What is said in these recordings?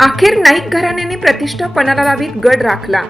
अखेर नाईक घराण्याने प्रतिष्ठा पणाला लावीत गड राखला.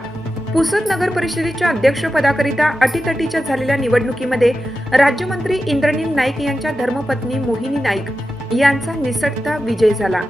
पुसद नगर परिषदेच्या अध्यक्षपदाकरिता अटीतटीच्या झालेल्या निवडणुकीमध्ये राज्यमंत्री इंद्रनील नाईक यांच्या धर्मपत्नी मोहिनी नाईक यांचा निसटता विजय झाला.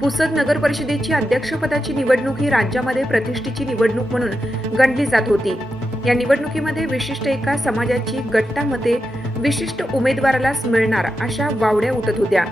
पुसद नगर परिषदेची अध्यक्षपदाची निवडणूक ही राज्यामध्ये प्रतिष्ठेची निवडणूक म्हणून गणली जात होती. या निवडणुकीमध्ये विशिष्ट एका समाजाची गट्टा मते विशिष्ट उमेदवारालाच मिळणार अशा वावड्या उठत होत्या.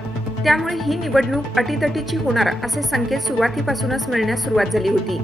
त्यामुळे ही निवडणूक अटीतटीची होणार असे संकेत सुरुवातीपासूनच मिळण्यास सुरुवात झाली होती.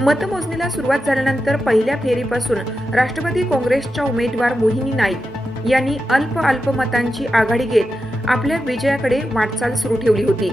मतमोजणीला सुरुवात झाल्यानंतर पहिल्या फेरीपासून राष्ट्रवादी काँग्रेसच्या उमेदवार मोहिनी नाईक यांनी अल्प अल्प मतांची आघाडी घेत आपल्या विजयाकडे वाटचाल सुरू ठेवली होती.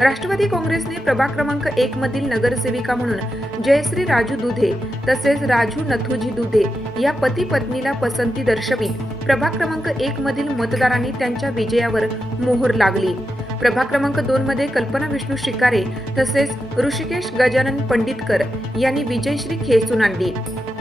राष्ट्रवादी काँग्रेसने प्रभाग क्रमांक एक मधील नगरसेविका म्हणून जयश्री राजू दुधे तसेच राजू नथुजी दुधे या पती पत्नीला पसंती दर्शवित प्रभाग क्रमांक एक मधील मतदारांनी त्यांच्या विजयावर मोहर लागली. प्रभाग क्रमांक दोन मध्ये कल्पना विष्णू शिकारे तसेच ऋषिकेश गजानन पंडितकर यांनी विजयश्री खेचून आणली.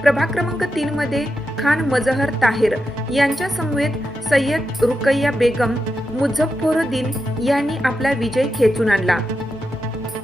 प्रभाग क्रमांक तीन मध्ये खान मजहर ताहेर यांच्या समवेत सय्यद रुकैया बेगम मुझफ्फरुद्दीन यांनी आपला विजय खेचून आणला.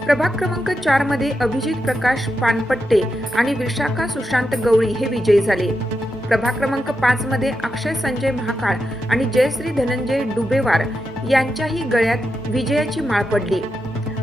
प्रभाग क्रमांक चारमध्ये अभिजित प्रकाश पानपट्टे आणि विशाखा सुशांत गवळी हे विजयी झाले. प्रभाग क्रमांक पाच मध्ये अक्षय संजय महाकाळ आणि जयश्री धनंजय डुबेवार यांच्याही गळ्यात विजयाची माळ पडली.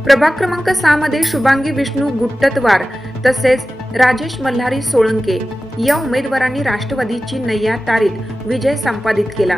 प्रभाग क्रमांक सहा मध्ये शुभांगी विष्णू गुट्टतवार तसेच राजेश मल्हारी सोळंके या उमेदवारांनी राष्ट्रवादीची नय्या तारीत विजय संपादित केला.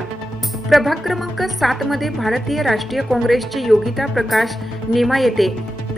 प्रभाग क्रमांक सात मध्ये भारतीय राष्ट्रीय काँग्रेसचे योगिता प्रकाश नेमा येते.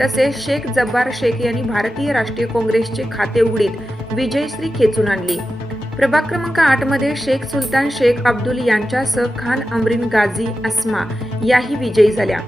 तसेच शेख जब्बार शेख यांनी भारतीय राष्ट्रीय काँग्रेसचे खाते उघडीत विजयश्री खेचून आणली. प्रभाग क्रमांक आठमध्ये शेख सुलतान शेख अब्दुल यांच्यासह खान अमरीन गाझी अस्मा याही विजयी झाल्या.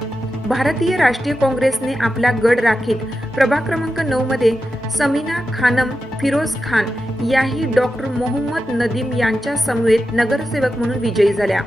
भारतीय राष्ट्रीय काँग्रेसने आपला गड राखीत प्रभाग क्रमांक नऊ मध्ये समीना खानम फिरोज खान याही डॉक्टर मोहम्मद नदीम यांच्या समवेत नगरसेवक म्हणून विजयी झाल्या.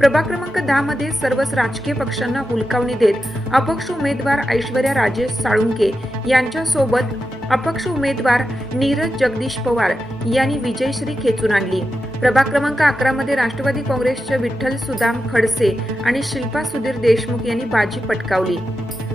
प्रभाग क्रमांक दहा मध्ये सर्वच राजकीय पक्षांना हुलकावणी देत अपक्ष उमेदवार ऐश्वर्या राजेश साळुंके यांच्यासोबत अपक्ष उमेदवार नीरज जगदीश पवार यांनी विजयश्री खेचून आणली. प्रभाग क्रमांक अकरा मध्ये राष्ट्रवादी काँग्रेसच्या विठ्ठल सुदाम खडसे आणि शिल्पा सुधीर देशमुख यांनी बाजी पटकावली.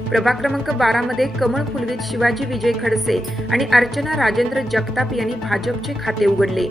प्रभाग क्रमांक बारा मध्ये कमळ फुलवीत शिवाजी विजय खडसे आणि अर्चना राजेंद्र जगताप यांनी भाजपचे खाते उघडले.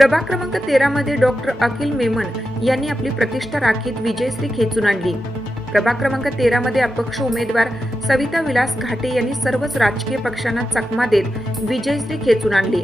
प्रभाग क्रमांक तेरा मध्ये डॉक्टर अखिल मेमन यांनी आपली प्रतिष्ठा राखीत विजयश्री खेचून आणली. प्रभाग क्रमांक तेरा मध्ये अपक्ष उमेदवार सविता विलास घाटे यांनी सर्वच राजकीय पक्षांना चकमा देत विजयश्री खेचून आणली.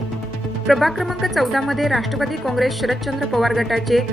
प्रभाग क्रमांक चौदा मध्ये राष्ट्रवादी काँग्रेस शरदचंद्र पवार गटाचे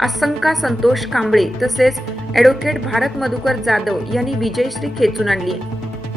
असंका संतोष कांबळे तसेच ॲडव्होकेट भारत मधुकर जाधव यांनी विजयश्री खेचून आणली.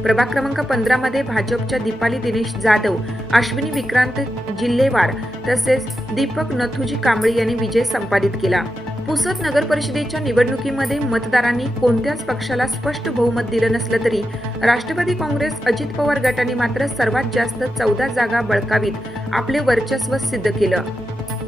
प्रभाग क्रमांक पंधरामध्ये भाजपच्या दीपाली दिनेश जाधव अश्विनी विक्रांत जिल्हेवार तसेच दीपक नथुजी कांबळे यांनी विजय संपादित केला. पुसद नगर परिषदेच्या निवडणुकीमध्ये मतदारांनी कोणत्याच पक्षाला स्पष्ट बहुमत दिलं नसलं तरी राष्ट्रवादी काँग्रेस अजित पवार गटाने मात्र सर्वात जास्त चौदा जागा बळकावीत आपले वर्चस्व सिद्ध केलं.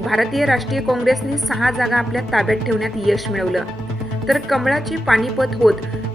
भारतीय राष्ट्रीय काँग्रेसने सहा जागा आपल्या ताब्यात ठेवण्यात यश मिळवलं. तर कमळाची पानिपत होत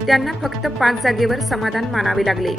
त्यांना फक्त पाच जागेवर समाधान मानावे लागले.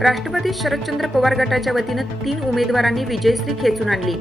राष्ट्रवादी शरदचंद्र पवार गटाच्या वतीनं तीन उमेदवारांनी विजयश्री खेचून आणली.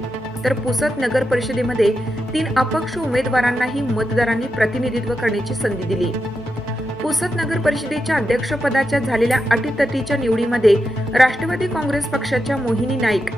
तर पुसद नगर परिषदेमध्ये तीन अपक्ष उमेदवारांनाही मतदारांनी प्रतिनिधित्व करण्याची संधी दिली. पुसद नगर परिषदेच्या अध्यक्षपदाच्या झालेल्या अटीतटीच्या निवडीमध्ये राष्ट्रवादी काँग्रेस पक्षाच्या मोहिनी नाईक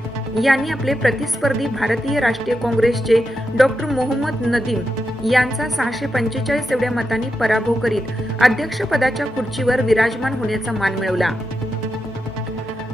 यांनी आपले प्रतिस्पर्धी भारतीय राष्ट्रीय काँग्रेसचे डॉक्टर मोहम्मद नदीम यांचा सहाशे पंचेचाळीस एवढ्या मतांनी पराभव करीत अध्यक्षपदाच्या खुर्चीवर विराजमान होण्याचा मान मिळवला.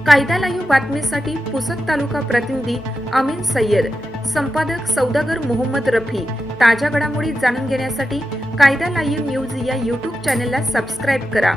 कायदा लाईव्ह बातमीसाठी पुसद तालुका प्रतिनिधी अमीन सय्यद संपादक सौदागर मोहम्मद रफी ताज्या घडामोडी जाणून घेण्यासाठी कायदा लाईव्ह न्यूज या यूट्यूब चॅनलला सबस्क्राईब करा.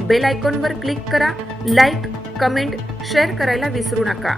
बेल आयकॉनवर क्लिक करा लाईक कमेंट शेअर करायला विसरू नका.